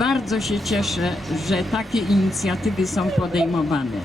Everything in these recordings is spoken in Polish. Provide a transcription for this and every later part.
bardzo się cieszę, że takie inicjatywy są podejmowane.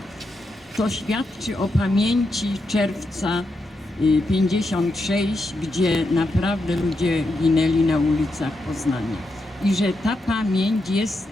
To świadczy o pamięci czerwca y, 56, gdzie naprawdę ludzie ginęli na ulicach Poznania. I że ta pamięć jest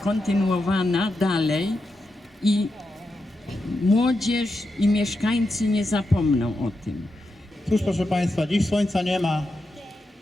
kontynuowana dalej i młodzież i mieszkańcy nie zapomną o tym. Cóż, proszę Państwa, dziś słońca nie ma,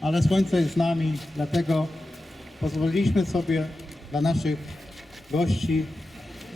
ale słońce jest z nami, dlatego pozwoliliśmy sobie dla naszych gości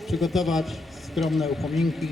przygotować skromne upominki.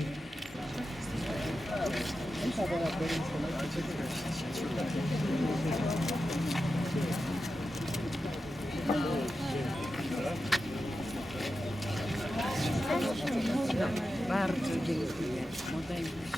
Bardzo dziękuję.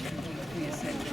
Dziękuję serdecznie.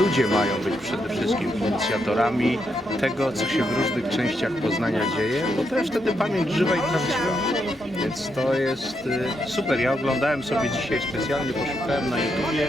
Ludzie mają być przede wszystkim inicjatorami tego, co się w różnych częściach Poznania dzieje, bo to jest wtedy pamięć żywa i prawdziwa. Więc to jest y, super. Ja oglądałem sobie dzisiaj specjalnie, poszukałem na YouTubie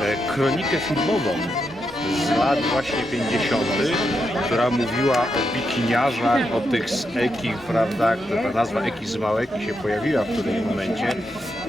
e, kronikę filmową z lat właśnie 50., która mówiła o bikiniarzach, o tych z Eki, prawda, ta nazwa Eki z Małeki się pojawiła w którymś momencie,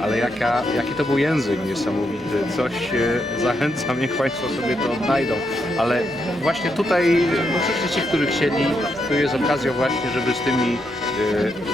ale jaka, jaki to był język niesamowity, coś zachęcam, niech Państwo sobie to odnajdą, ale właśnie tutaj, no oczywiście ci, którzy chcieli, tu jest okazja właśnie, żeby z tymi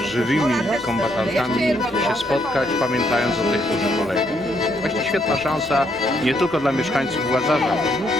żywymi kombatantami się spotkać, pamiętając o tych, którzy polegli. Właśnie świetna szansa nie tylko dla mieszkańców Łazarza,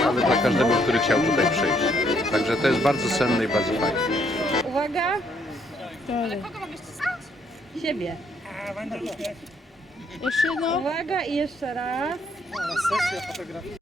ale dla każdego, który chciał tutaj przyjść. Także to jest bardzo cenne i bardzo fajne. Uwaga! Siebie. Jeszcze no. Uwaga i jeszcze raz. Sesja fotograficzna.